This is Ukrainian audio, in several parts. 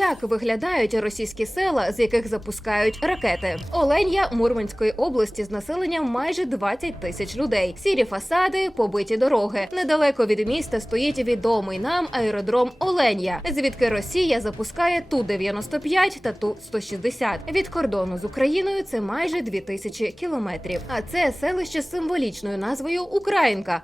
Як виглядають російські села, з яких запускають ракети? Оленя Мурманської області з населенням майже 20 тисяч людей. Сірі фасади, побиті дороги. Недалеко від міста стоїть відомий нам аеродром Оленя, звідки Росія запускає ту 95 та ту 160 Від кордону з Україною це майже 2000 кілометрів. А це селище з символічною назвою Українка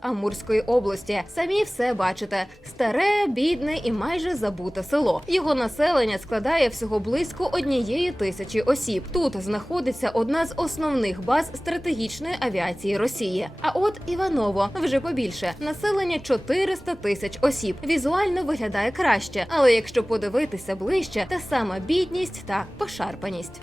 Амурської області. Самі все бачите: старе, бідне і майже забуте село. Його населення складає всього близько однієї тисячі осіб. Тут знаходиться одна з основних баз стратегічної авіації Росії. А от Іваново вже побільше населення 400 тисяч осіб. Візуально виглядає краще, але якщо подивитися ближче, та сама бідність та пошарпаність.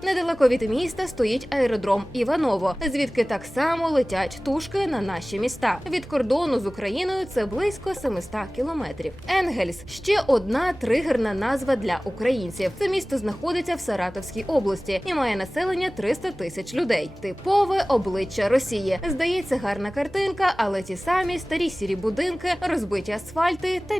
Недалеко від міста стоїть аеродром Іваново, звідки так само летять тушки на наші міста. Від кордону з Україною це близько 700 кілометрів. Енгельс ще одна тригерна назва для українців. Це місто знаходиться в Саратовській області і має населення 300 тисяч людей. Типове обличчя Росії. Здається, гарна картинка, але ті самі старі сірі будинки, розбиті асфальти та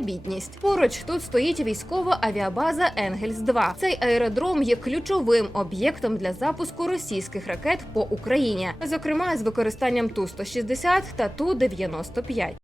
бідність. Поруч тут стоїть військова авіабаза Енгельс 2 Цей аеродром є ключовим об'єктом для запуску російських ракет по Україні, зокрема з використанням Ту 160 та Ту 95